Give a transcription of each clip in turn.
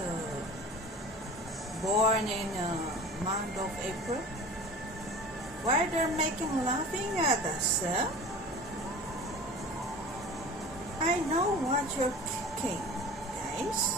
uh, born in uh, month of April? Why they're making laughing at us, huh? I know what you're thinking, guys.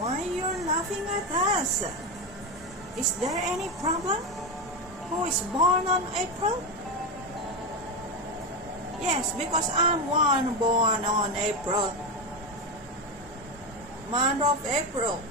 Why you're laughing at us? Is there any problem? Who is born on April? Yes, because I'm one born on April. Month of April.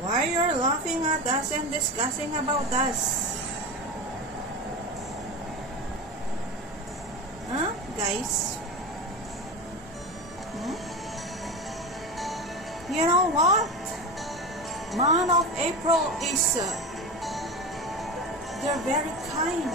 Why you're laughing at us and discussing about us? Huh, guys? Hmm? You know what? Month of April is uh, they're very kind.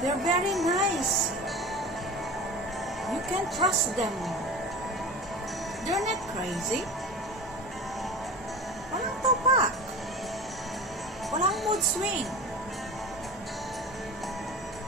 They're very nice. You can trust them. They're not crazy. Walang topak. Walang mood swing.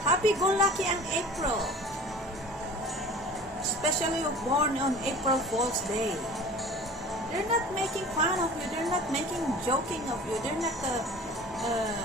Happy-go-lucky ang April. Especially if born on April Fool's Day. They're not making fun of you. They're not making joking of you. They're not uh, uh,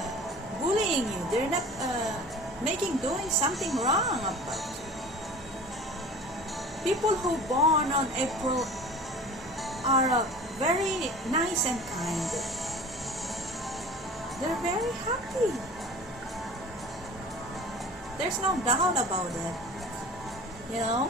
bullying you. They're not uh, making doing something wrong about you. People who born on April are uh, very nice and kind. They're very happy. There's no doubt about it. You know?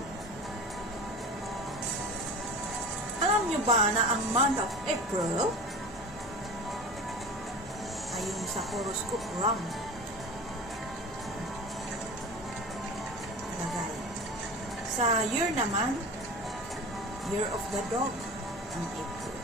Alam nyo ba na ang month of April ayon sa horoscope wrong. Sa year naman, year of the dog ang April.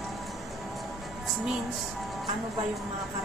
This means, ano ba yung mga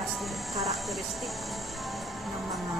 characteristic ng mga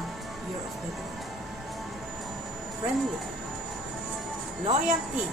year of the dog? Friendly. Loyalty.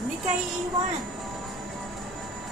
Hindi ka iiwan.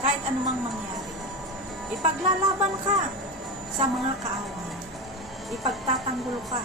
Kahit anumang mangyari. Ipaglalaban ka sa mga kaaway. Ipagtatanggol ka.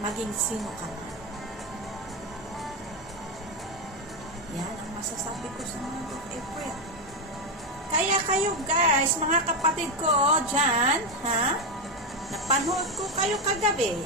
Maging sino ka masasabi ko sa month of April. Kaya kayo guys, mga kapatid ko dyan, ha? Napanood ko kayo kagabi.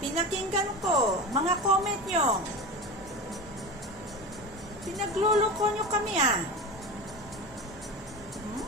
Pinakinggan ko, mga comment nyo. Pinagluloko nyo kami ah. Hmm?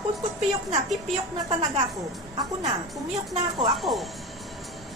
Ako pipiyok na, pipiyok na talaga ako. Ako na, pumiyok na ako, ako.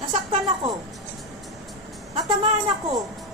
Nasaktan ako. Natamaan ako.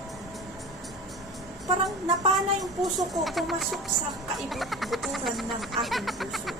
Parang napana yung puso ko, pumasok sa kaibuturan ng aking puso.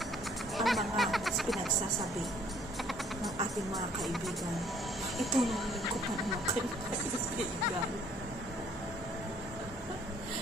Ang mga pinagsasabi ng ating mga kaibigan. Ito nung ko pa ng kaibigan.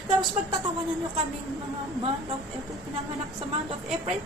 Tapos magtatawanan nyo kaming mga month of April, pinanganak sa month of April.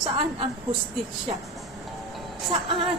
Saan ang hustisya? Saan?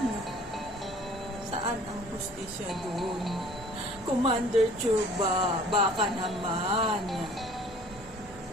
Saan ang hustisya doon? Commander Churba, baka naman.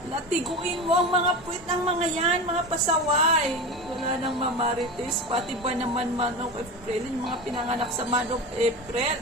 Latiguin mo ang mga puwit ng mga yan, mga pasaway. Wala nang mamarites, pati ba naman month of April, yung mga pinanganak sa month of April.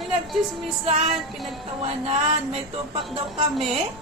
Pinagchismisan, pinagtawanan, may tupak daw kami.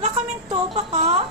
Wala kaming tupak, ha?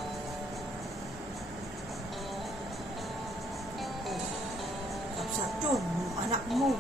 Kapsatyon, yung anak mo.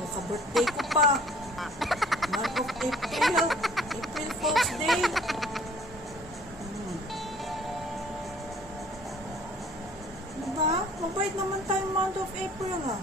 O ka-birthday ko pa. Month of April. April Fool's Day. Hmm. Diba? Mabait naman tayo month of April, ha?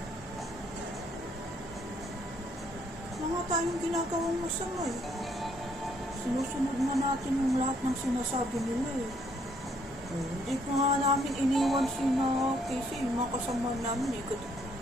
Mga tayong ginagawang masama, eh. Sinusunod na natin yung lahat ng sinasabi nila, eh. Eh, Hindi ko nga namin iniwan si na kasi yung mga kasama namin eh.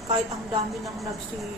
Kahit ang dami nang nagsi,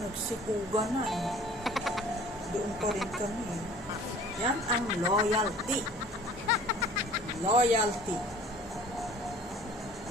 nagsikuga na eh. Doon pa rin kami. Yan ang loyalty. Loyalty.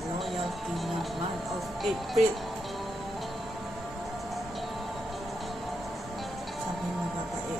Loyalty ng month of April. Sabi mo babae.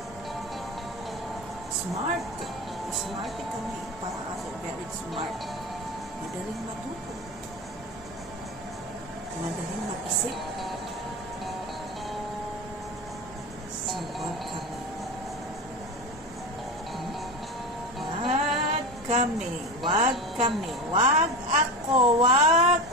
Smart. Smart kami. Para kasi very smart. madaling matuto. Madaling mag-isip. Kami. Wag kami. Wag ako. Wag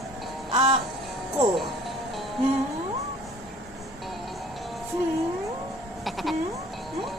ako. Hmm? Hmm? Hmm? Hmm?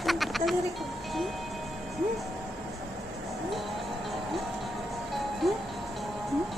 Hmm, Daliri ko. Hmm? Hmm?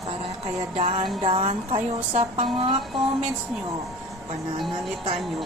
Para kaya dahan-dahan kayo sa mga comments nyo, pananalita nyo.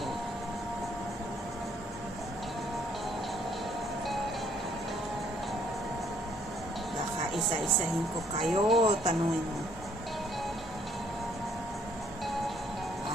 Baka isa-isahin ko kayo, tanungin mo.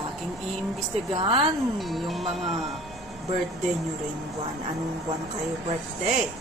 Aking iimbestigahan yung mga birthday nyo rin buwan. Anong buwan kayo birthday?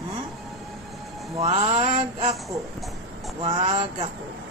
Hmm? Wag ako. Wag ako.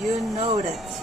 You know that.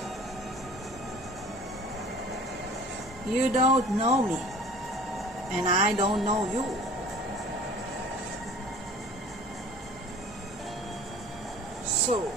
You don't know me. And I don't know you. So,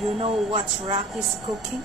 you know what Rock is cooking?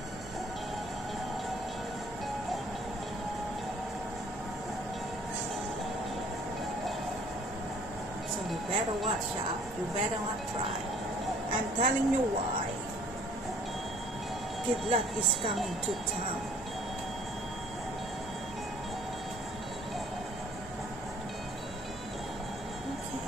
So you better watch out. You better not try. I'm telling you why. Kidlat is coming to town.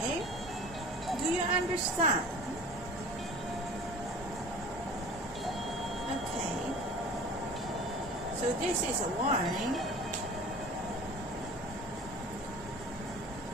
Okay. Do you understand? Okay. So this is a warning.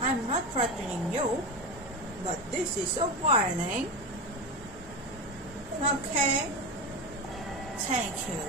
I'm not threatening you, but this is a warning. Okay? Thank you.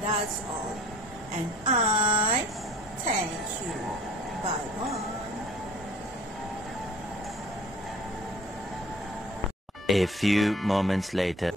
That's all. And I thank you. Bye bye. A few moments later.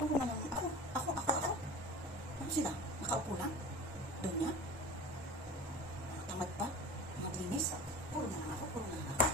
Ako, ako, ako, ako. Ano sila? Nakaupo lang? Doon niya? Tamad pa? Maglinis? Puro na lang ako, puro na lang ako.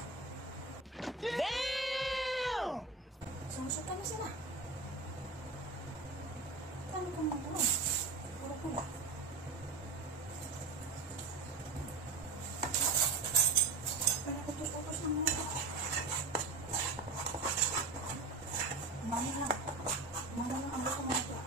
Damn! Sumusutan na sila. Paano kung magulong? Puro pula. Para utos-utos ng mga Mami lang. Mama lang ang luto mga ito.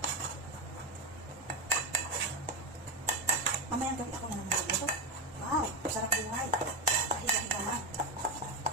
Mamayang gabi ako na naman dito. Wow, sarap buhay. Pahiga-higa lang.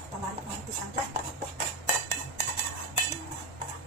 Pabalik ng itis ang dyan.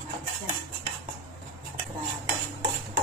Maritis dyan. Grabe naman ito.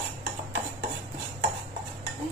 Ay,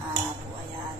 apo ayan.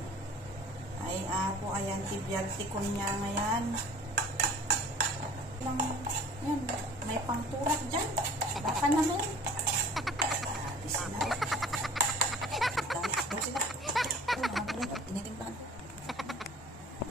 Ay, apo ayan. Tibiyag tikon niya ngayon. Lang, yan. May pangturak dyan. Baka naman. Grabe sila. Dami sila. Oh.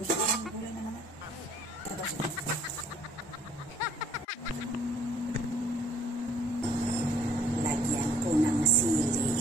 Gusto ko ng na naman. Daw sila. Lagyan ko ng sili.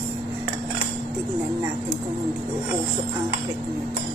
Tignan natin kung hindi uusok ang kwet nyo dyan.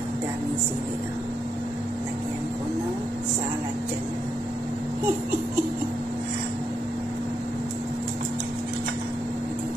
ang daming sili na. Lagyan ko ng salad dyan. Hindi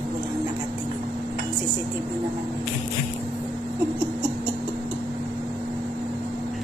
ko lang nakatingin. Ang CCTV naman.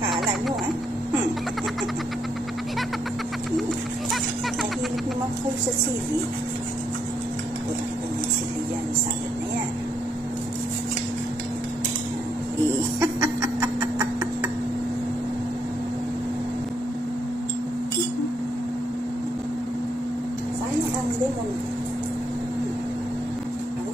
Kala nyo, ah? Hmm. Nahilig naman kayo sa sili. Wala ko ng sili yan. Salad na yan.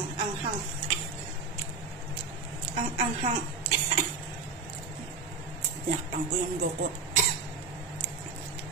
Ang anghang. Ang anghang. Tinakpan ko yung buko.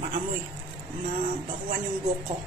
Maamoy. Mabahuan yung buko.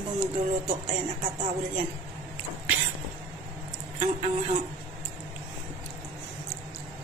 Bumuduloto kaya nakatawal yan. ang anghang.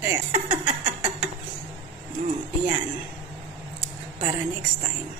Eh. Ayan. mm, yan. Para next time,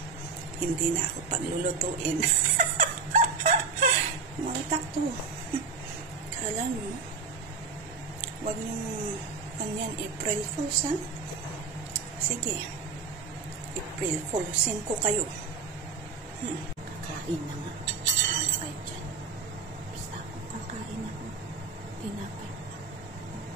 hindi na ako paglulutuin. Maltak to. Kala mo, wag niyong kanyan April Fools, ha? Sige. April Foolsin ko kayo. Hmm. Kakain na nga. High five dyan. Basta ako kakain ako. Tinapay.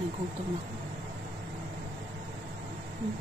Nagutom ako. Hmm.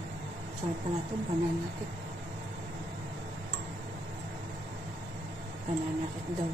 Sarap pala ito, banana cake. Banana cake daw.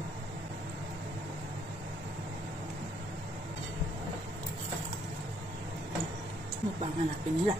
Pa ang hanapin nila?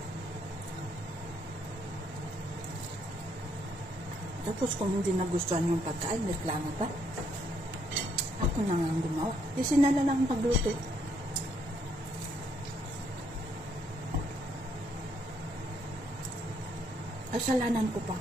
Tapos kung hindi nagustuhan yung pagkain, reklamo pa. Ako na nga gumawa. Di sinala lang ang pagluto. Kasalanan ko pa.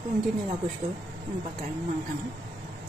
Kung hindi nila gusto yung pagkain manghang,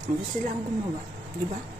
hindi sila ang gumawa. Di ba?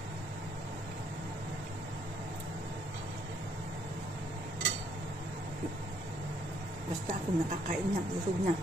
Basta ako nakakain na, busog na.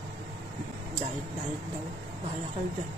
Diet, diet daw. Bahala kayo dyan.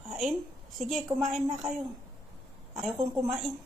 Kain? Sige, kumain na kayo. Ayaw kong kumain.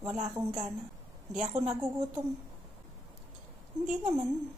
Wala akong gana. Hindi ako nagugutom. Hindi naman.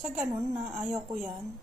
Sa ganun na ayaw ko yan.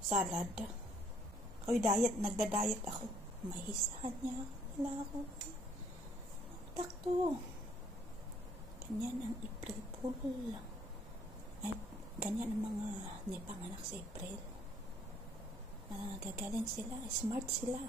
Salad. Ako'y diet, nagda-diet ako. May hisahan niya. Wala ako. Takto. Ganyan ang April Fool. Ay, ganyan ang mga nipanganak sa April. Nagagaling sila, smart sila.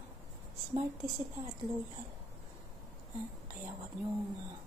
Smart sila at loyal. Ha? Kaya wag niyong uh,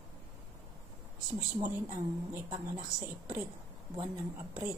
smusmulin ang ipanganak sa April. Buwan ng April.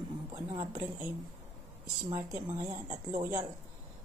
Mm, Buwan ng April ay smart mga yan at loyal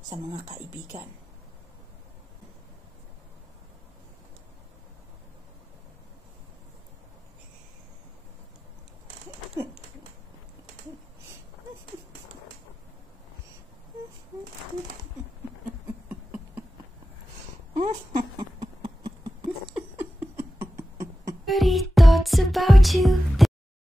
sa mga kaibigan.